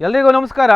ಎಲ್ರಿಗೂ ನಮಸ್ಕಾರ.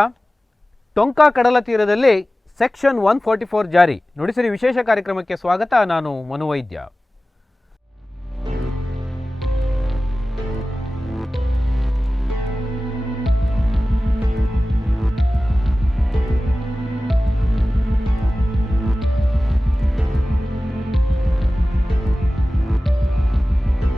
ಟೊಂಕಾ ಕಡಲ ತೀರದಲ್ಲಿ ಸೆಕ್ಷನ್ ಒನ್ ಫೋರ್ಟಿ ಫೋರ್ ಜಾರಿ. ನುಡಿಸಿರಿ ವಿಶೇಷ ಕಾರ್ಯಕ್ರಮಕ್ಕೆ ಸ್ವಾಗತ. ನಾನು ಮನುವೈದ್ಯ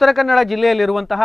ಉತ್ತರ ಕನ್ನಡ ಜಿಲ್ಲೆಯಲ್ಲಿರುವಂತಹ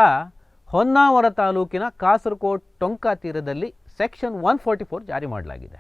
ಹೊನ್ನಾವರ ತಾಲೂಕಿನ ಕಾಸರಕೋಟ್ ಟೊಂಕ ತೀರದಲ್ಲಿ ಸೆಕ್ಷನ್ ಒನ್ ಫೋರ್ಟಿ ಫೋರ್ ಜಾರಿ ಮಾಡಲಾಗಿದೆ.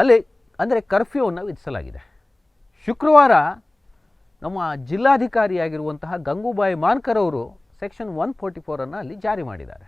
ಅಲ್ಲಿ ಅಂದರೆ ಕರ್ಫ್ಯೂವನ್ನು ವಿಧಿಸಲಾಗಿದೆ. ಶುಕ್ರವಾರ ನಮ್ಮ ಜಿಲ್ಲಾಧಿಕಾರಿಯಾಗಿರುವಂತಹ ಗಂಗೂಬಾಯಿ ಮಾನ್ಕರ್ ಅವರು ಸೆಕ್ಷನ್ ಒನ್ ಫೋರ್ಟಿ ಫೋರನ್ನು ಅಲ್ಲಿ ಜಾರಿ ಮಾಡಿದ್ದಾರೆ.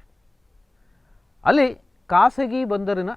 ಅಲ್ಲಿ ಖಾಸಗಿ ಬಂದರಿನ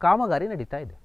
ಕಾಮಗಾರಿ ನಡೀತಾ ಇದೆ.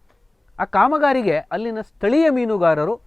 ಆ ಕಾಮಗಾರಿಗೆ ಅಲ್ಲಿನ ಸ್ಥಳೀಯ ಮೀನುಗಾರರು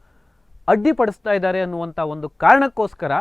ಅಡ್ಡಿಪಡಿಸ್ತಾ ಇದ್ದಾರೆ ಅನ್ನುವಂಥ ಒಂದು ಕಾರಣಕ್ಕೋಸ್ಕರ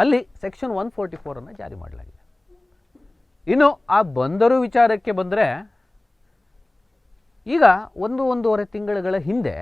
ಅಲ್ಲಿ ಸೆಕ್ಷನ್ ಒನ್ ಫೋರ್ಟಿ ಫೋರನ್ನು ಜಾರಿ ಮಾಡಲಾಗಿದೆ. ಇನ್ನು ಆ ಬಂದರು ವಿಚಾರಕ್ಕೆ ಬಂದರೆ, ಈಗ ಒಂದು ಒಂದೂವರೆ ತಿಂಗಳುಗಳ ಹಿಂದೆ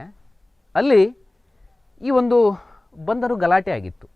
ಅಲ್ಲಿ ಈ ಒಂದು ಬಂದರು ಗಲಾಟೆ ಆಗಿತ್ತು.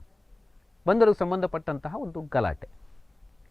ಬಂದರಿಗೆ ಸಂಬಂಧಪಟ್ಟಂತಹ ಒಂದು ಗಲಾಟೆ.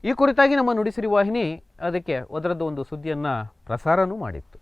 ಈ ಕುರಿತಾಗಿ ನಮ್ಮ ನುಡಿಸಿರಿ ವಾಹಿನಿ ಅದಕ್ಕೆ ಅದರದ್ದು ಒಂದು ಸುದ್ದಿಯನ್ನು ಪ್ರಸಾರನೂ ಮಾಡಿತ್ತು.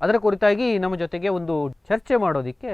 ಅದರ ಕುರಿತಾಗಿ ನಮ್ಮ ಜೊತೆಗೆ ಒಂದು ಚರ್ಚೆ ಮಾಡೋದಕ್ಕೆ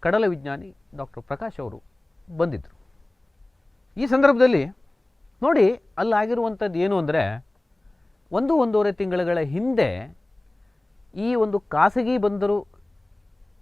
ಕಡಲ ವಿಜ್ಞಾನಿ ಡಾಕ್ಟರ್ ಪ್ರಕಾಶ್ ಅವರು ಬಂದಿದ್ದರು ಈ ಸಂದರ್ಭದಲ್ಲಿ ನೋಡಿ ಅಲ್ಲಾಗಿರುವಂಥದ್ದು ಏನು ಅಂದರೆ ಒಂದು ಒಂದೂವರೆ ತಿಂಗಳುಗಳ ಹಿಂದೆ ಈ ಒಂದು ಖಾಸಗಿ ಬಂದರು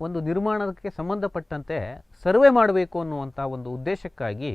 ಒಂದು ನಿರ್ಮಾಣಕ್ಕೆ ಸಂಬಂಧಪಟ್ಟಂತೆ ಸರ್ವೆ ಮಾಡಬೇಕು ಅನ್ನುವಂಥ ಒಂದು ಉದ್ದೇಶಕ್ಕಾಗಿ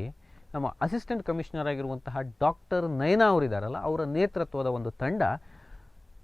ನಮ್ಮ ಅಸಿಸ್ಟೆಂಟ್ ಕಮಿಷನರ್ ಆಗಿರುವಂತಹ ಡಾಕ್ಟರ್ ನಯನಾ ಅವರಿದ್ದಾರಲ್ಲ ಅವರ ನೇತೃತ್ವದ ಒಂದು ತಂಡ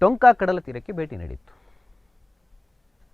ಟೊಂಕಾ ಕಡಲ ತೀರಕ್ಕೆ ಭೇಟಿ ನೀಡಿತ್ತು.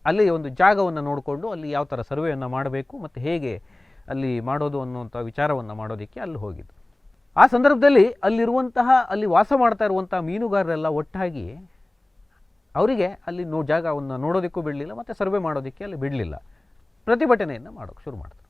ಅಲ್ಲಿ ಒಂದು ಜಾಗವನ್ನು ನೋಡಿಕೊಂಡು ಅಲ್ಲಿ ಯಾವ ಥರ ಸರ್ವೆಯನ್ನು ಮಾಡಬೇಕು ಮತ್ತು ಹೇಗೆ ಅಲ್ಲಿ ಮಾಡೋದು ಅನ್ನುವಂಥ ವಿಚಾರವನ್ನು ಮಾಡೋದಕ್ಕೆ ಅಲ್ಲಿ ಹೋಗಿದ್ದು. ಆ ಸಂದರ್ಭದಲ್ಲಿ ಅಲ್ಲಿರುವಂತಹ, ಅಲ್ಲಿ ವಾಸ ಮಾಡ್ತಾ ಇರುವಂಥ ಮೀನುಗಾರರೆಲ್ಲ ಒಟ್ಟಾಗಿ ಅವರಿಗೆ ಅಲ್ಲಿ ನೋ ಜಾಗವನ್ನು ನೋಡೋದಕ್ಕೂ ಬಿಡಲಿಲ್ಲ ಮತ್ತು ಸರ್ವೆ ಮಾಡೋದಕ್ಕೆ ಅಲ್ಲಿ ಬಿಡಲಿಲ್ಲ. ಪ್ರತಿಭಟನೆಯನ್ನು ಮಾಡೋಕ್ಕೆ ಶುರು ಮಾಡಿದ್ರು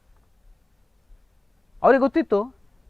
ಅವ್ರಿಗೆ ಗೊತ್ತಿತ್ತು,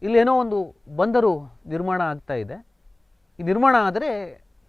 ಇಲ್ಲಿ ಏನೋ ಒಂದು ಬಂದರು ನಿರ್ಮಾಣ ಆಗ್ತಾ ಇದೆ. ಈ ನಿರ್ಮಾಣ ಆದರೆ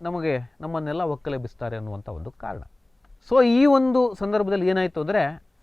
ನಮಗೆ ನಮ್ಮನ್ನೆಲ್ಲ ಒಕ್ಕಲೆಬ್ಬಿಸ್ತಾರೆ ಅನ್ನುವಂಥ ಒಂದು ಕಾರಣ. ಸೊ ಈ ಒಂದು ಸಂದರ್ಭದಲ್ಲಿ ಏನಾಯಿತು ಅಂದರೆ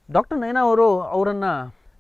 ಡಾಕ್ಟರ್ ನಯನಾ ಅವರು ಅವರನ್ನು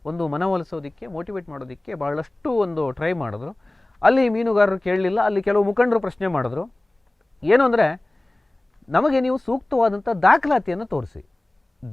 ಒಂದು ಮನವೊಲಿಸೋದಕ್ಕೆ ಮೋಟಿವೇಟ್ ಮಾಡೋದಕ್ಕೆ ಭಾಳಷ್ಟು ಒಂದು ಟ್ರೈ ಮಾಡಿದ್ರು. ಅಲ್ಲಿ ಮೀನುಗಾರರು ಕೇಳಲಿಲ್ಲ, ಅಲ್ಲಿ ಕೆಲವು ಮುಖಂಡರು ಪ್ರಶ್ನೆ ಮಾಡಿದ್ರು. ಏನು ಅಂದರೆ, ನಮಗೆ ನೀವು ಸೂಕ್ತವಾದಂಥ ದಾಖಲಾತಿಯನ್ನು ತೋರಿಸಿ.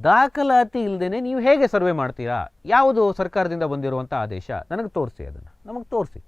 ದಾಖಲಾತಿ ಇಲ್ಲದೇ ನೀವು ಹೇಗೆ ಸರ್ವೆ ಮಾಡ್ತೀರಾ? ಯಾವುದು ಸರ್ಕಾರದಿಂದ ಬಂದಿರುವಂಥ ಆದೇಶ? ನನಗೆ ತೋರಿಸಿ ಅದನ್ನು. ನಮಗೆ ತೋರಿಸಿ.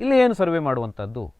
ಇಲ್ಲಿ ಏನು ಸರ್ವೆ ಮಾಡುವಂಥದ್ದು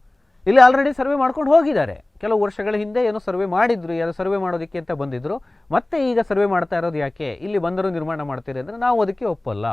ಇಲ್ಲಿ ಆಲ್ರೆಡಿ ಸರ್ವೆ ಮಾಡ್ಕೊಂಡು ಹೋಗಿದ್ದಾರೆ. ಕೆಲವು ವರ್ಷಗಳ ಹಿಂದೆ ಏನೋ ಸರ್ವೆ ಮಾಡಿದ್ರು, ಯಾರು ಸರ್ವೆ ಮಾಡೋದಕ್ಕೆ ಅಂತ ಬಂದಿದ್ರು. ಮತ್ತೆ ಈಗ ಸರ್ವೆ ಮಾಡ್ತಾ ಇರೋದು ಯಾಕೆ? ಇಲ್ಲಿ ಬಂದರು ನಿರ್ಮಾಣ ಮಾಡ್ತೀರಿ ಅಂದರೆ ನಾವು ಅದಕ್ಕೆ ಒಪ್ಪಲ್ಲ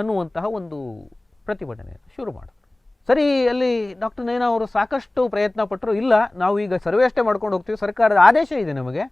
ಅನ್ನುವಂತಹ ಒಂದು ಪ್ರತಿಭಟನೆ ಶುರು ಮಾಡಿದ್ರು ಸರಿ, ಅಲ್ಲಿ ಡಾಕ್ಟರ್ ನಯನ ಅವರು ಸಾಕಷ್ಟು ಪ್ರಯತ್ನ ಪಟ್ಟರು. ಇಲ್ಲ, ನಾವು ಈಗ ಸರ್ವೆ ಅಷ್ಟೇ ಮಾಡ್ಕೊಂಡು ಹೋಗ್ತೀವಿ. ಸರ್ಕಾರದ ಆದೇಶ ಇದೆ ನಮಗೆ.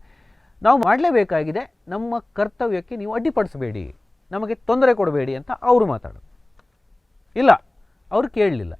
ನಾವು ಮಾಡಲೇಬೇಕಾಗಿದೆ. ನಮ್ಮ ಕರ್ತವ್ಯಕ್ಕೆ ನೀವು ಅಡ್ಡಿಪಡಿಸಬೇಡಿ. ನಮಗೆ ತೊಂದರೆ ಕೊಡಬೇಡಿ ಅಂತ ಅವರು ಮಾತಾಡೋದು. ಇಲ್ಲ, ಅವರು ಕೇಳಲಿಲ್ಲ.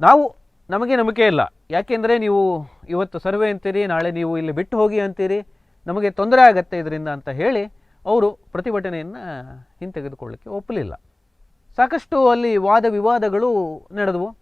ನಾವು ನಮಗೆ ನಂಬಿಕೆ ಇಲ್ಲ. ಯಾಕೆಂದರೆ ನೀವು ಇವತ್ತು ಸರ್ವೆ ಅಂತೀರಿ, ನಾಳೆ ನೀವು ಇಲ್ಲಿ ಬಿಟ್ಟು ಹೋಗಿ ಅಂತೀರಿ. ನಮಗೆ ತೊಂದರೆ ಆಗತ್ತೆ ಇದರಿಂದ ಅಂತ ಹೇಳಿ ಅವರು ಪ್ರತಿಭಟನೆಯನ್ನು ಹಿಂತೆಗೆದುಕೊಳ್ಳಿಕ್ಕೆ ಒಪ್ಪಲಿಲ್ಲ. ಸಾಕಷ್ಟು ಅಲ್ಲಿ ವಾದ ವಿವಾದಗಳು ನಡೆದವು.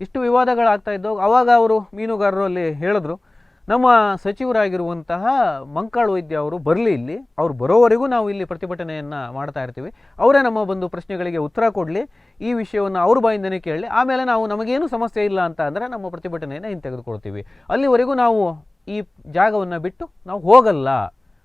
ಇಷ್ಟು ವಿವಾದಗಳಾಗ್ತಾ ಇದ್ದವು. ಅವಾಗ ಅವರು ಮೀನುಗಾರರು ಅಲ್ಲಿ ಹೇಳಿದ್ರು. ನಮ್ಮ ಸಚಿವರಾಗಿರುವಂತಹ ಮಂಕಾಳ್ ವೈದ್ಯ ಅವರು ಬರಲಿ ಇಲ್ಲಿ. ಅವ್ರು ಬರೋವರೆಗೂ ನಾವು ಇಲ್ಲಿ ಪ್ರತಿಭಟನೆಯನ್ನು ಮಾಡ್ತಾ ಇರ್ತೀವಿ. ಅವರೇ ನಮ್ಮ ಬಂದು ಪ್ರಶ್ನೆಗಳಿಗೆ ಉತ್ತರ ಕೊಡಲಿ. ಈ ವಿಷಯವನ್ನು ಅವ್ರ ಬಾಯಿಂದನೇ ಕೇಳಲಿ. ಆಮೇಲೆ ನಾವು ನಮಗೇನು ಸಮಸ್ಯೆ ಇಲ್ಲ ಅಂತ ಅಂದರೆ ನಮ್ಮ ಪ್ರತಿಭಟನೆಯನ್ನು ಹಿಂತೆಗೆದುಕೊಳ್ತೀವಿ ಅಲ್ಲಿವರೆಗೂ ನಾವು ಈ ಜಾಗವನ್ನು ಬಿಟ್ಟು ನಾವು ಹೋಗಲ್ಲ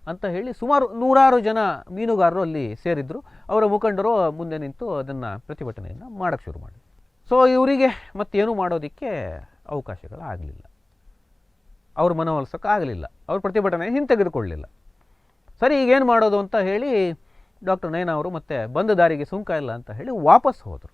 ಅಂತ ಹೇಳಿ ಸುಮಾರು ನೂರಾರು ಜನ ಮೀನುಗಾರರು ಅಲ್ಲಿ ಸೇರಿದ್ರು. ಅವರ ಮುಖಂಡರು ಮುಂದೆ ನಿಂತು ಅದನ್ನು ಪ್ರತಿಭಟನೆಯನ್ನು ಮಾಡೋಕ್ಕೆ ಶುರು ಮಾಡಿ ಸೊ ಇವರಿಗೆ ಮತ್ತೇನು ಮಾಡೋದಕ್ಕೆ ಅವಕಾಶಗಳಾಗಲಿಲ್ಲ. ಅವ್ರು ಮನವೊಲಿಸೋಕೆ ಆಗಲಿಲ್ಲ. ಅವ್ರ ಪ್ರತಿಭಟನೆ ಹಿಂತೆಗೆದುಕೊಳ್ಳಲಿಲ್ಲ ಸರಿ, ಈಗೇನು ಮಾಡೋದು ಅಂತ ಹೇಳಿ ಡಾಕ್ಟರ್ ನಯನ ಅವರು ಮತ್ತೆ ಬಂದ ದಾರಿಗೆ ಸುಂಕ ಇಲ್ಲ ಅಂತ ಹೇಳಿ ವಾಪಸ್ ಹೋದರು.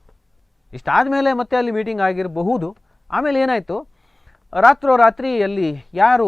ಇಷ್ಟಾದಮೇಲೆ ಮತ್ತೆ ಅಲ್ಲಿ ಮೀಟಿಂಗ್ ಆಗಿರಬಹುದು. ಆಮೇಲೆ ಏನಾಯಿತು? ರಾತ್ರೋರಾತ್ರಿ ಅಲ್ಲಿ ಯಾರು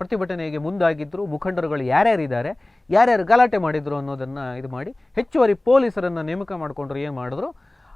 ಪ್ರತಿಭಟನೆಗೆ ಮುಂದಾಗಿದ್ದರು ಮುಖಂಡರುಗಳು ಯಾರ್ಯಾರಿದ್ದಾರೆ ಯಾರ್ಯಾರು ಗಲಾಟೆ ಮಾಡಿದರು ಅನ್ನೋದನ್ನು ಇದು ಮಾಡಿ ಹೆಚ್ಚುವರಿ ಪೊಲೀಸರನ್ನು ನೇಮಕ ಮಾಡಿಕೊಂಡ್ರು, ಏನು ಮಾಡಿದ್ರು?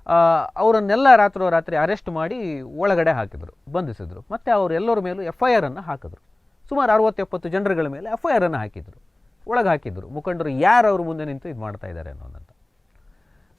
ಅವರನ್ನೆಲ್ಲ ರಾತ್ರೋರಾತ್ರಿ ಅರೆಸ್ಟ್ ಮಾಡಿ ಒಳಗಡೆ ಹಾಕಿದರು, ಬಂಧಿಸಿದ್ರು. ಮತ್ತು ಅವರೆಲ್ಲರ ಮೇಲೂ ಎಫ್ ಐ ಆರನ್ನು ಹಾಕಿದ್ರು. ಸುಮಾರು ಅರವತ್ತು ಎಪ್ಪತ್ತು ಜನರುಗಳ ಮೇಲೆ ಎಫ್ ಐ ಆರನ್ನು ಹಾಕಿದರು. ಒಳಗೆ ಹಾಕಿದ್ರು. ಮುಖಂಡರು ಯಾರು ಅವ್ರ ಮುಂದೆ ನಿಂತು ಇದು ಮಾಡ್ತಾ ಇದ್ದಾರೆ ಅನ್ನೋದಂತ.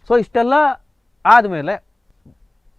ಸೊ ಇಷ್ಟೆಲ್ಲ ಆದಮೇಲೆ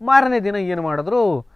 ಮಾರನೇ ದಿನ ಏನು ಮಾಡಿದ್ರು?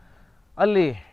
ಅಲ್ಲಿ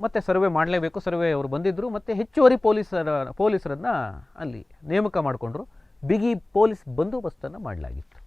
ಮತ್ತೆ ಸರ್ವೆ ಮಾಡಲೇಬೇಕು, ಸರ್ವೆ ಅವರು ಬಂದಿದ್ದರು ಮತ್ತು ಹೆಚ್ಚುವರಿ ಪೊಲೀಸರ, ಪೊಲೀಸರನ್ನು ಅಲ್ಲಿ ನೇಮಕ ಮಾಡಿಕೊಂಡ್ರು. ಬಿಗಿ ಪೊಲೀಸ್ ಬಂದೋಬಸ್ತನ್ನು ಮಾಡಲಾಗಿತ್ತು.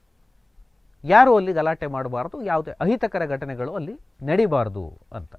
ಯಾರು ಅಲ್ಲಿ ಗಲಾಟೆ ಮಾಡಬಾರ್ದು, ಯಾವುದೇ ಅಹಿತಕರ ಘಟನೆಗಳು ಅಲ್ಲಿ ನಡಿಬಾರ್ದು ಅಂತ.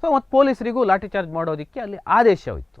ಸೊ ಮತ್ತು ಪೊಲೀಸರಿಗೂ ಲಾಠಿ ಚಾರ್ಜ್ ಮಾಡೋದಕ್ಕೆ ಅಲ್ಲಿ ಆದೇಶವಿತ್ತು.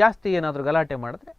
ಜಾಸ್ತಿ ಏನಾದರೂ ಗಲಾಟೆ ಮಾಡಿದ್ರೆ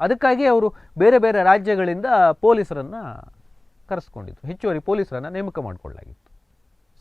ಅದಕ್ಕಾಗಿ ಅವರು ಬೇರೆ ಬೇರೆ ರಾಜ್ಯಗಳಿಂದ ಪೊಲೀಸರನ್ನು ಕರೆಸ್ಕೊಂಡಿದ್ರು. ಹೆಚ್ಚುವರಿ ಪೊಲೀಸರನ್ನು ನೇಮಕ ಮಾಡಿಕೊಳ್ಳಲಾಗಿತ್ತು.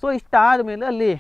ಸೊ ಇಷ್ಟಾದ ಮೇಲೆ ಅಲ್ಲಿ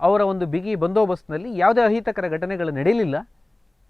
ಅವರ ಒಂದು ಬಿಗಿ ಬಂದೋಬಸ್ತ್ನಲ್ಲಿ ಯಾವುದೇ ಅಹಿತಕರ ಘಟನೆಗಳು ನಡೆಯಲಿಲ್ಲ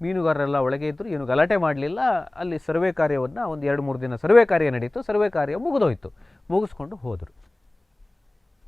ಮೀನುಗಾರರೆಲ್ಲ ಒಳಗೆ ಇದ್ದರು ಏನು ಗಲಾಟೆ ಮಾಡಲಿಲ್ಲ. ಅಲ್ಲಿ ಸರ್ವೆ ಕಾರ್ಯವನ್ನು ಒಂದು ಎರಡು ಮೂರು ದಿನ ಸರ್ವೆ ಕಾರ್ಯ ನಡೀತು. ಸರ್ವೆ ಕಾರ್ಯ ಮುಗಿದೋಯ್ತು. ಮುಗಿಸ್ಕೊಂಡು ಹೋದರು.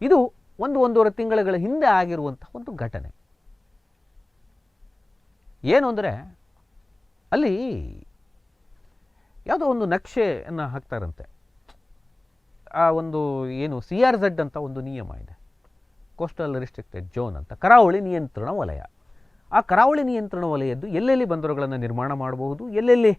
ಇದು ಒಂದು ಒಂದೂವರೆ ತಿಂಗಳುಗಳ ಹಿಂದೆ ಆಗಿರುವಂಥ ಒಂದು ಘಟನೆ. ಏನು ಅಂದರೆ, ಅಲ್ಲಿ ಯಾವುದೋ ಒಂದು ನಕ್ಷೆಯನ್ನು ಹಾಕ್ತಾರಂತೆ. ಆ ಒಂದು ಏನು ಸಿ ಆರ್ ಝಡ್ ಅಂತ ಒಂದು ನಿಯಮ ಇದೆ. ಕೋಸ್ಟಲ್ ರಿಸ್ಟ್ರಿಕ್ಟೆಡ್ ಜೋನ್ ಅಂತ. ಕರಾವಳಿ ನಿಯಂತ್ರಣ ವಲಯ. ಆ ಕರಾವಳಿ ನಿಯಂತ್ರಣ ವಲಯದ್ದು ಎಲ್ಲೆಲ್ಲಿ ಬಂದರುಗಳನ್ನು ನಿರ್ಮಾಣ ಮಾಡಬಹುದು, ಎಲ್ಲೆಲ್ಲಿ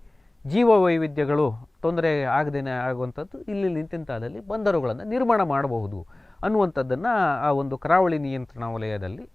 ಜೀವ ವೈವಿಧ್ಯಗಳು ತೊಂದರೆ ಆಗದೇನೆ ಆಗುವಂಥದ್ದು ಇಲ್ಲಿ ನಿಂತಿಂತಾದಲ್ಲಿ ಬಂದರುಗಳನ್ನು ನಿರ್ಮಾಣ ಮಾಡಬಹುದು ಅನ್ನುವಂಥದ್ದನ್ನು ಆ ಒಂದು ಕರಾವಳಿ ನಿಯಂತ್ರಣ ವಲಯದಲ್ಲಿ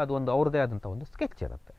ಅದು ಒಂದು ಅವ್ರದ್ದೇ ಆದಂಥ ಒಂದು ಸ್ಕೆಚ್ ಇರುತ್ತೆ.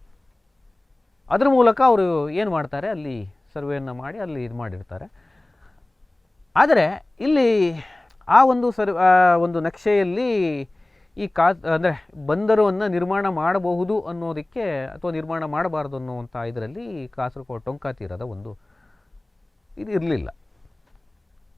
ಅದರ ಮೂಲಕ ಅವರು ಏನು ಮಾಡ್ತಾರೆ, ಅಲ್ಲಿ ಸರ್ವೆಯನ್ನು ಮಾಡಿ ಅಲ್ಲಿ ಇದು ಮಾಡಿರ್ತಾರೆ. ಆದರೆ ಇಲ್ಲಿ ಆ ಒಂದು ಸರ್ ಆ ಒಂದು ನಕ್ಷೆಯಲ್ಲಿ ಈ ಕಾ ಅಂದರೆ ಬಂದರವನ್ನು ನಿರ್ಮಾಣ ಮಾಡಬಹುದು ಅನ್ನೋದಕ್ಕೆ ಅಥವಾ ನಿರ್ಮಾಣ ಮಾಡಬಾರ್ದು ಅನ್ನುವಂಥ ಇದರಲ್ಲಿ ಕಾಸರಗೋಡು ಟೊಂಕ ತೀರದ ಒಂದು ಇದು ಇರಲಿಲ್ಲ.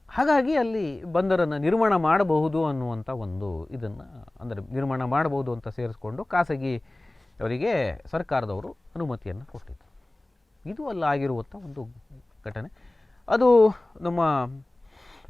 ಹಾಗಾಗಿ ಅಲ್ಲಿ ಬಂದರನ್ನು ನಿರ್ಮಾಣ ಮಾಡಬಹುದು ಅನ್ನುವಂಥ ಒಂದು ಇದನ್ನು, ಅಂದರೆ ನಿರ್ಮಾಣ ಮಾಡಬಹುದು ಅಂತ ಸೇರಿಸ್ಕೊಂಡು ಖಾಸಗಿ ಅವರಿಗೆ ಸರ್ಕಾರದವರು ಅನುಮತಿಯನ್ನು ಕೊಟ್ಟಿದ್ದರು ಇದು ಅಲ್ಲಾಗಿರುವಂಥ ಒಂದು ಘಟನೆ. ಅದು ನಮ್ಮ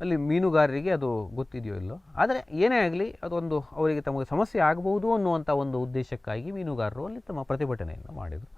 ಅಲ್ಲಿ ಮೀನುಗಾರರಿಗೆ ಅದು ಗೊತ್ತಿದೆಯೋ ಇಲ್ಲೋ. ಆದರೆ ಏನೇ ಆಗಲಿ ಅದೊಂದು ಅವರಿಗೆ ತಮಗೆ ಸಮಸ್ಯೆ ಆಗಬಹುದು ಅನ್ನುವಂಥ ಒಂದು ಉದ್ದೇಶಕ್ಕಾಗಿ ಮೀನುಗಾರರು ಅಲ್ಲಿ ತಮ್ಮ ಪ್ರತಿಭಟನೆಯನ್ನು ಮಾಡಿದರು.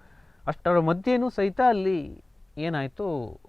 ಅಷ್ಟರ ಮಧ್ಯೆಯೂ ಸಹಿತ ಅಲ್ಲಿ ಏನಾಯಿತು?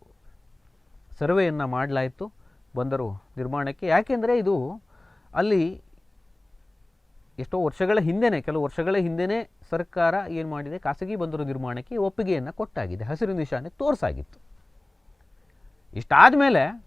ಸರ್ವೆಯನ್ನು ಮಾಡಲಾಯಿತು. ಬಂದರು ನಿರ್ಮಾಣಕ್ಕೆ. ಯಾಕೆಂದರೆ ಇದು ಅಲ್ಲಿ ಎಷ್ಟೋ ವರ್ಷಗಳ ಹಿಂದೆಯೇ ಕೆಲವು ವರ್ಷಗಳ ಹಿಂದೆಯೇ ಸರ್ಕಾರ ಏನು ಮಾಡಿದೆ? ಖಾಸಗಿ ಬಂದರು ನಿರ್ಮಾಣಕ್ಕೆ ಒಪ್ಪಿಗೆಯನ್ನು ಕೊಟ್ಟಾಗಿದೆ. ಹಸಿರು ನಿಶಾನೆ ತೋರಿಸಾಗಿತ್ತು. ಇಷ್ಟಾದ ಮೇಲೆ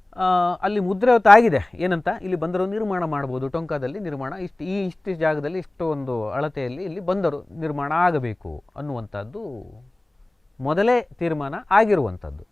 ಅಲ್ಲಿ ಮುದ್ರೆ ಆಗಿದೆ. ಏನಂತ? ಇಲ್ಲಿ ಬಂದರು ನಿರ್ಮಾಣ ಮಾಡ್ಬೋದು. ಟೊಂಕದಲ್ಲಿ ನಿರ್ಮಾಣ. ಇಷ್ಟು, ಈ ಇಷ್ಟು ಜಾಗದಲ್ಲಿ ಇಷ್ಟು ಒಂದು ಅಳತೆಯಲ್ಲಿ ಇಲ್ಲಿ ಬಂದರು. ನಿರ್ಮಾಣ ಆಗಬೇಕು ಅನ್ನುವಂಥದ್ದು ಮೊದಲೇ ತೀರ್ಮಾನ ಆಗಿರುವಂಥದ್ದು.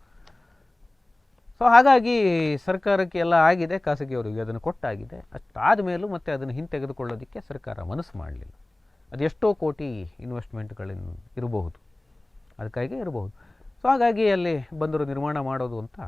ಸೊ, ಹಾಗಾಗಿ ಸರ್ಕಾರಕ್ಕೆ ಎಲ್ಲ ಆಗಿದೆ. ಖಾಸಗಿಯವರಿಗೆ ಅದನ್ನು ಕೊಟ್ಟಾಗಿದೆ. ಅಷ್ಟಾದ ಮೇಲೂ ಮತ್ತೆ ಅದನ್ನು ಹಿಂತೆಗೆದುಕೊಳ್ಳೋದಕ್ಕೆ ಸರ್ಕಾರ ಮನಸ್ಸು ಮಾಡಲಿಲ್ಲ. ಅದು ಎಷ್ಟೋ ಕೋಟಿ ಇನ್ವೆಸ್ಟ್ಮೆಂಟ್ಗಳನ್ನು ಇರಬಹುದು. ಅದಕ್ಕಾಗಿ ಇರಬಹುದು. ಸೊ, ಹಾಗಾಗಿ ಅಲ್ಲಿ ಬಂದರು ನಿರ್ಮಾಣ ಮಾಡೋದು ಅಂತ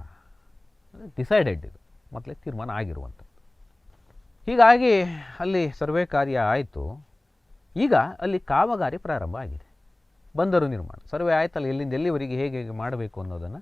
ಡಿಸೈಡೆಡ್ ಇದು. ಮೊದಲೇ ತೀರ್ಮಾನ ಆಗಿರುವಂಥದ್ದು. ಹೀಗಾಗಿ ಅಲ್ಲಿ ಸರ್ವೆ ಕಾರ್ಯ ಆಯಿತು. ಈಗ ಅಲ್ಲಿ ಕಾಮಗಾರಿ ಪ್ರಾರಂಭ ಆಗಿದೆ. ಬಂದರು ನಿರ್ಮಾಣ. ಸರ್ವೆ ಆಯ್ತಲ್ಲ, ಎಲ್ಲಿಂದ ಎಲ್ಲಿವರೆಗೆ ಹೇಗೆ ಹೇಗೆ ಮಾಡಬೇಕು ಅನ್ನೋದನ್ನು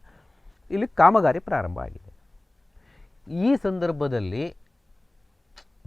ಇಲ್ಲಿ ಕಾಮಗಾರಿ ಪ್ರಾರಂಭ ಆಗಿದೆ. ಈ ಸಂದರ್ಭದಲ್ಲಿ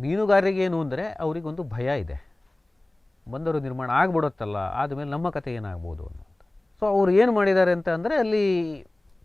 ಮೀನುಗಾರರಿಗೆ ಏನು ಅಂದರೆ ಅವರಿಗೊಂದು ಭಯ ಇದೆ. ಬಂದರು ನಿರ್ಮಾಣ ಆಗ್ಬಿಡುತ್ತಲ್ಲ, ಆದಮೇಲೆ ನಮ್ಮ ಕತೆ ಏನಾಗ್ಬೋದು ಅನ್ನೋದು. ಸೊ ಅವರು ಏನು ಮಾಡಿದ್ದಾರೆ ಅಂತ ಅಂದರೆ ಅಲ್ಲಿ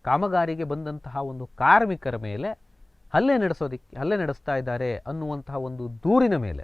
ಕಾಮಗಾರಿಗೆ ಬಂದಂತಹ ಒಂದು ಕಾರ್ಮಿಕರ ಮೇಲೆ ಹಲ್ಲೆ ನಡೆಸೋದಕ್ಕೆ ಹಲ್ಲೆ ನಡೆಸ್ತಾ ಇದ್ದಾರೆ ಅನ್ನುವಂತಹ ಒಂದು ದೂರಿನ ಮೇಲೆ.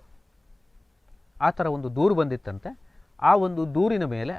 ಆ ಥರ ಒಂದು ದೂರು ಬಂದಿತ್ತಂತೆ. ಆ ಒಂದು ದೂರಿನ ಮೇಲೆ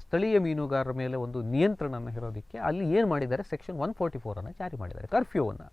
ಸ್ಥಳೀಯ ಮೀನುಗಾರರ ಮೇಲೆ ಒಂದು ನಿಯಂತ್ರಣವನ್ನು ಹೇರೋದಕ್ಕೆ ಅಲ್ಲಿ ಏನು ಮಾಡಿದ್ದಾರೆ? ಸೆಕ್ಷನ್ ಒನ್ ಫೋರ್ಟಿ ಫೋರನ್ನು ಜಾರಿ ಮಾಡಿದ್ದಾರೆ. ಕರ್ಫ್ಯೂವನ್ನು,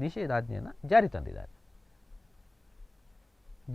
ನಿಷೇಧಾಜ್ಞೆಯನ್ನು ಜಾರಿ ತಂದಿದ್ದಾರೆ.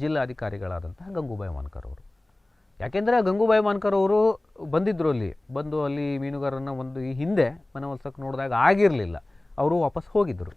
ಜಿಲ್ಲಾಧಿಕಾರಿಗಳಾದಂತಹ ಗಂಗೂಬಾಯಿ ಮಾನ್ಕರ್ ಅವರು. ಯಾಕೆಂದರೆ ಗಂಗೂಬಾಯಿ ಮಾನ್ಕರ್ ಅವರು ಬಂದಿದ್ದರು ಅಲ್ಲಿ. ಬಂದು ಅಲ್ಲಿ ಮೀನುಗಾರರನ್ನ ಒಂದು ಈ ಹಿಂದೆ ಮನವೊಲ್ಸಕ್ಕೆ ನೋಡಿದಾಗ ಆಗಿರಲಿಲ್ಲ. ಅವರು ವಾಪಸ್ ಹೋಗಿದ್ದರು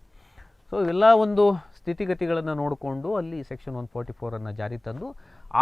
ಸೊ ಇವೆಲ್ಲ ಒಂದು ಸ್ಥಿತಿಗತಿಗಳನ್ನು ನೋಡಿಕೊಂಡು ಅಲ್ಲಿ ಸೆಕ್ಷನ್ ಒನ್ ಫೋರ್ಟಿ ಫೋರನ್ನು ಜಾರಿ ತಂದು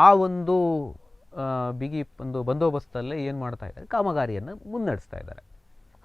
ಆ ಒಂದು ಬಿಗಿ ಒಂದು ಬಂದೋಬಸ್ತಲ್ಲೇ ಏನು ಮಾಡ್ತಾ ಇದ್ದಾರೆ? ಕಾಮಗಾರಿಯನ್ನು ಮುನ್ನಡೆಸ್ತಾ ಇದ್ದಾರೆ.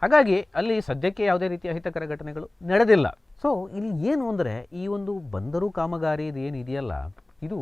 ಹಾಗಾಗಿ ಅಲ್ಲಿ ಸದ್ಯಕ್ಕೆ ಯಾವುದೇ ರೀತಿಯ ಅಹಿತಕರ ಘಟನೆಗಳು ನಡೆದಿಲ್ಲ. ಸೊ ಇಲ್ಲಿ ಏನು ಅಂದರೆ ಈ ಒಂದು ಬಂದರು ಕಾಮಗಾರಿ ಇದು ಏನು ಇದೆಯಲ್ಲ ಇದು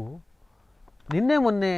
ನಿನ್ನೆ ಮೊನ್ನೆ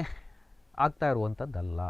ಆಗ್ತಾ ಇರುವಂಥದ್ದಲ್ಲ.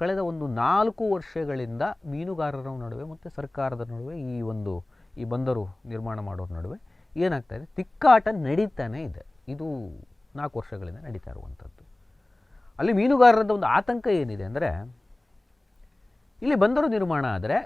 ಕಳೆದ ಒಂದು ನಾಲ್ಕು ವರ್ಷಗಳಿಂದ ಮೀನುಗಾರರ ನಡುವೆ ಮತ್ತು ಸರ್ಕಾರದ ನಡುವೆ ಈ ಒಂದು, ಈ ಬಂದರು ನಿರ್ಮಾಣ ಮಾಡೋರ ನಡುವೆ ಏನಾಗ್ತಾ ಇದೆ? ತಿಕ್ಕಾಟ ನಡೀತಾನೇ ಇದೆ. ಇದು ನಾಲ್ಕು ವರ್ಷಗಳಿಂದ ನಡೀತಾ ಇರುವಂಥದ್ದು. ಅಲ್ಲಿ ಮೀನುಗಾರರದ ಒಂದು ಆತಂಕ ಏನಿದೆ ಅಂದರೆ, ಇಲ್ಲಿ ಬಂದರು ನಿರ್ಮಾಣ ಆದರೆ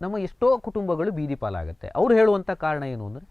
ನಮ್ಮ ಎಷ್ಟೋ ಕುಟುಂಬಗಳು ಬೀದಿ ಪಾಲಾಗುತ್ತೆ. ಅವ್ರು ಹೇಳುವಂಥ ಕಾರಣ ಏನು ಅಂದರೆ,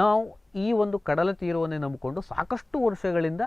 ನಾವು ಈ ಒಂದು ಕಡಲ ತೀರವನ್ನೇ ನಂಬಿಕೊಂಡು ಸಾಕಷ್ಟು ವರ್ಷಗಳಿಂದ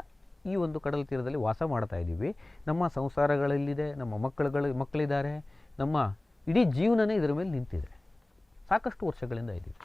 ಈ ಒಂದು ಕಡಲ ತೀರದಲ್ಲಿ ವಾಸ ಮಾಡ್ತಾ ಇದ್ದೀವಿ. ನಮ್ಮ ಸಂಸಾರಗಳಲ್ಲಿದೆ, ನಮ್ಮ ಮಕ್ಕಳುಗಳು, ಮಕ್ಕಳಿದ್ದಾರೆ, ನಮ್ಮ ಇಡೀ ಜೀವನನೇ ಇದರ ಮೇಲೆ ನಿಂತಿದೆ. ಸಾಕಷ್ಟು ವರ್ಷಗಳಿಂದ ಇದ್ದೀವಿ.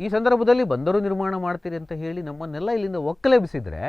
ಈ ಸಂದರ್ಭದಲ್ಲಿ ಬಂದರು ನಿರ್ಮಾಣ ಮಾಡ್ತೀರಿ ಅಂತ ಹೇಳಿ ನಮ್ಮನ್ನೆಲ್ಲ ಇಲ್ಲಿಂದ ಒಕ್ಕಲೆಬಿಸಿದರೆ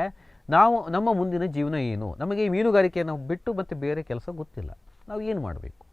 ನಾವು, ನಮ್ಮ ಮುಂದಿನ ಜೀವನ ಏನು? ನಮಗೆ ಈ ಮೀನುಗಾರಿಕೆಯನ್ನು ಬಿಟ್ಟು ಮತ್ತು ಬೇರೆ ಕೆಲಸ ಗೊತ್ತಿಲ್ಲ. ನಾವು ಏನು ಮಾಡಬೇಕು?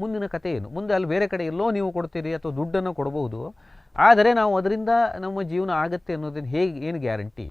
ಮುಂದಿನ ಕತೆ ಏನು? ಮುಂದೆ ಅಲ್ಲಿ ಬೇರೆ ಕಡೆ ಎಲ್ಲೋ ನೀವು ಕೊಡ್ತೀರಿ ಅಥವಾ ದುಡ್ಡನ್ನು ಕೊಡಬಹುದು. ಆದರೆ ನಾವು ಅದರಿಂದ ನಮ್ಮ ಜೀವನ ಆಗತ್ತೆ ಅನ್ನೋದನ್ನು ಹೇಗೆ, ಏನು ಗ್ಯಾರಂಟಿ?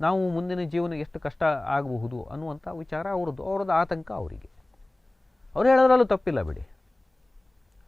ನಾವು ಮುಂದಿನ ಜೀವನ ಎಷ್ಟು ಕಷ್ಟ ಆಗಬಹುದು ಅನ್ನುವಂಥ ವಿಚಾರ ಅವ್ರದ್ದು ಅವ್ರದ್ದು ಆತಂಕ ಅವರಿಗೆ. ಅವ್ರು ಹೇಳೋದ್ರಲ್ಲೂ ತಪ್ಪಿಲ್ಲ ಬಿಡಿ.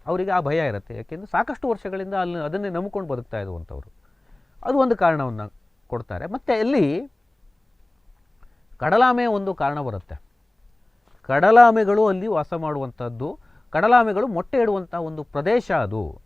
ಅವರಿಗೆ ಆ ಭಯ ಇರುತ್ತೆ. ಯಾಕೆಂದರೆ ಸಾಕಷ್ಟು ವರ್ಷಗಳಿಂದ ಅಲ್ಲಿ ಅದನ್ನೇ ನಂಬ್ಕೊಂಡು ಬದುಕ್ತಾ ಇರುವಂಥವ್ರು. ಅದು ಒಂದು ಕಾರಣವನ್ನು ಕೊಡ್ತಾರೆ. ಮತ್ತು ಅಲ್ಲಿ ಕಡಲಾಮೆ ಒಂದು ಕಾರಣ ಬರುತ್ತೆ. ಕಡಲಾಮೆಗಳು ಅಲ್ಲಿ ವಾಸ ಮಾಡುವಂಥದ್ದು, ಕಡಲಾಮೆಗಳು ಮೊಟ್ಟೆ ಇಡುವಂಥ ಒಂದು ಪ್ರದೇಶ ಅದು.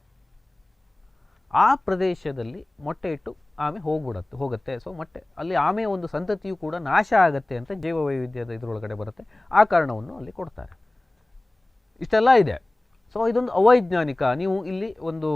ಆ ಪ್ರದೇಶದಲ್ಲಿ ಮೊಟ್ಟೆ ಇಟ್ಟು ಆಮೆ ಹೋಗ್ಬಿಡತ್ತೆ, ಹೋಗುತ್ತೆ. ಸೊ ಮತ್ತೆ ಅಲ್ಲಿ ಆಮೆ ಒಂದು ಸಂತತಿಯು ಕೂಡ ನಾಶ ಆಗುತ್ತೆ ಅಂತ ಜೈವ ವೈವಿಧ್ಯದ ಇದರೊಳಗಡೆ ಬರುತ್ತೆ. ಆ ಕಾರಣವನ್ನು ಅಲ್ಲಿ ಕೊಡ್ತಾರೆ. ಇಷ್ಟೆಲ್ಲ ಇದೆ. ಸೊ ಇದೊಂದು ಅವೈಜ್ಞಾನಿಕ, ನೀವು ಇಲ್ಲಿ ಒಂದು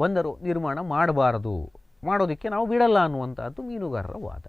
ಬಂದರು ನಿರ್ಮಾಣ ಮಾಡಬಾರದು. ಮಾಡೋದಕ್ಕೆ ನಾವು ಬಿಡಲ್ಲ ಅನ್ನುವಂಥದ್ದು ಮೀನುಗಾರರ ವಾದ.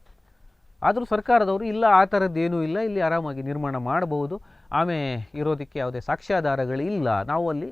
ಆದರೂ ಸರ್ಕಾರದವರು, ಇಲ್ಲ, ಆ ಥರದ್ದೇನೂ ಇಲ್ಲ, ಇಲ್ಲಿ ಆರಾಮಾಗಿ ನಿರ್ಮಾಣ ಮಾಡಬಹುದು. ಆಮೆ ಇರೋದಕ್ಕೆ ಯಾವುದೇ ಸಾಕ್ಷ್ಯಾಧಾರಗಳಿಲ್ಲ. ನಾವು ಅಲ್ಲಿ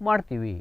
ಮಾಡ್ತೀವಿ.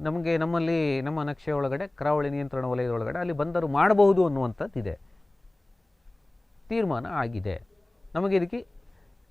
ನಮಗೆ ನಮ್ಮಲ್ಲಿ ನಮ್ಮ ನಕ್ಷೆ ಒಳಗಡೆ, ಕರಾವಳಿ ನಿಯಂತ್ರಣ ವಲಯದೊಳಗಡೆ ಅಲ್ಲಿ ಬಂದರು ಮಾಡಬಹುದು ಅನ್ನುವಂಥದ್ದಿದೆ. ತೀರ್ಮಾನ ಆಗಿದೆ. ನಮಗೆ ಇದಕ್ಕೆ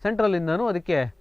ಸೆಂಟ್ರಲಿಂದನೂ ಅದಕ್ಕೆ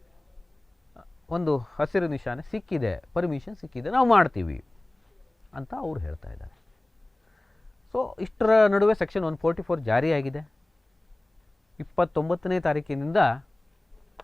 ಒಂದು ಹಸಿರು ನಿಶಾನೆ ಸಿಕ್ಕಿದೆ. ಪರ್ಮಿಷನ್ ಸಿಕ್ಕಿದೆ. ನಾವು ಮಾಡ್ತೀವಿ ಅಂತ ಅವ್ರು ಹೇಳ್ತಾ ಇದ್ದಾರೆ. ಸೊ ಇಷ್ಟರ ನಡುವೆ ಸೆಕ್ಷನ್ ಒನ್ ಫೋರ್ಟಿ ಫೋರ್ ಜಾರಿಯಾಗಿದೆ. ಇಪ್ಪತ್ತೊಂಬತ್ತನೇ ತಾರೀಕಿನಿಂದ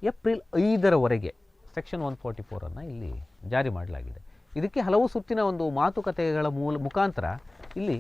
ಏಪ್ರಿಲ್ ಐದರವರೆಗೆ ಸೆಕ್ಷನ್ ಒನ್ ಫೋರ್ಟಿ ಫೋರನ್ನು ಇಲ್ಲಿ ಜಾರಿ ಮಾಡಲಾಗಿದೆ. ಇದಕ್ಕೆ ಹಲವು ಸುತ್ತಿನ ಒಂದು ಮಾತುಕತೆಗಳ ಮೂಲ ಮುಖಾಂತರ ಇಲ್ಲಿ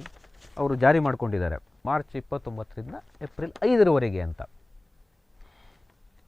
ಅವರು ಜಾರಿ ಮಾಡಿಕೊಂಡಿದ್ದಾರೆ. ಮಾರ್ಚ್ ಇಪ್ಪತ್ತೊಂಬತ್ತರಿಂದ ಏಪ್ರಿಲ್ ಐದರವರೆಗೆ ಅಂತ.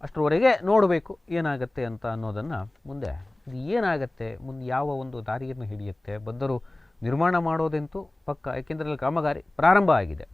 ಅಷ್ಟರವರೆಗೆ ನೋಡಬೇಕು ಏನಾಗುತ್ತೆ ಅಂತ ಅನ್ನೋದನ್ನು ಮುಂದೆ, ಇದು ಏನಾಗುತ್ತೆ, ಮುಂದೆ ಯಾವ ಒಂದು ದಾರಿಯನ್ನು ಹಿಡಿಯುತ್ತೆ, ಬಂದರು ನಿರ್ಮಾಣ ಮಾಡೋದಂತೂ ಪಕ್ಕ, ಏಕೆಂದರೆ ಅಲ್ಲಿ ಕಾಮಗಾರಿ ಪ್ರಾರಂಭ ಆಗಿದೆ.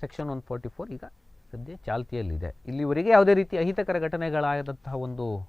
ಸೆಕ್ಷನ್ ಒನ್ ಫೋರ್ಟಿ ಫೋರ್ ಈಗ ಸದ್ಯ ಚಾಲ್ತಿಯಲ್ಲಿದೆ. ಇಲ್ಲಿವರೆಗೆ ಯಾವುದೇ ರೀತಿ ಅಹಿತಕರ ಘಟನೆಗಳಾದಂತಹ ಒಂದು,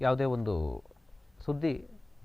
ಯಾವುದೇ ಒಂದು ಸುದ್ದಿ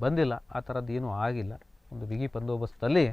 ಬಂದಿಲ್ಲ, ಆ ಥರದ್ದೇನೂ ಆಗಿಲ್ಲ. ಒಂದು ಬಿಗಿ ಬಂದೋಬಸ್ತಲ್ಲಿ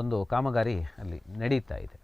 ಒಂದು ಕಾಮಗಾರಿ ಅಲ್ಲಿ ನಡೀತಾ ಇದೆ.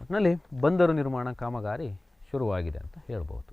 ಒಟ್ಟಿನಲ್ಲಿ ಬಂದರು ನಿರ್ಮಾಣ ಕಾಮಗಾರಿ ಶುರುವಾಗಿದೆ ಅಂತ ಹೇಳ್ಬೋದು.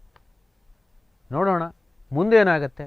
ನೋಡೋಣ, ಮುಂದೇನಾಗತ್ತೆ?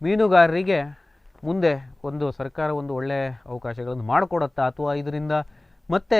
ಮೀನುಗಾರರಿಗೆ ಮುಂದೆ ಒಂದು ಸರ್ಕಾರ ಒಂದು ಒಳ್ಳೆಯ ಅವಕಾಶಗಳನ್ನು ಮಾಡಿಕೊಡತ್ತಾ ಅಥವಾ ಇದರಿಂದ ಮತ್ತೆ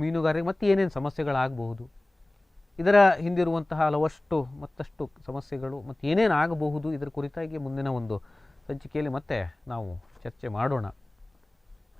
ಮೀನುಗಾರರಿಗೆ ಮತ್ತೆ ಏನೇನು ಸಮಸ್ಯೆಗಳಾಗಬಹುದು? ಇದರ ಹಿಂದಿರುವಂತಹ ಹಲವಷ್ಟು ಮತ್ತಷ್ಟು ಸಮಸ್ಯೆಗಳು ಮತ್ತು ಏನೇನು ಆಗಬಹುದು ಇದರ ಕುರಿತಾಗಿ ಮುಂದಿನ ಒಂದು ಸಂಚಿಕೆಯಲ್ಲಿ ಮತ್ತೆ ನಾವು ಚರ್ಚೆ ಮಾಡೋಣ.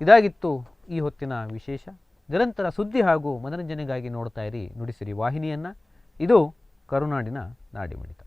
ಇದಾಗಿತ್ತು ಈ ಹೊತ್ತಿನ ವಿಶೇಷ. ನಿರಂತರ ಸುದ್ದಿ ಹಾಗೂ ಮನರಂಜನೆಗಾಗಿ ನೋಡ್ತಾ ಇರಿ ನುಡಿಸಿರಿ ವಾಹಿನಿಯನ್ನು. ಇದು ಕರುನಾಡಿನ ನಾಡಿಮಿಡಿತ.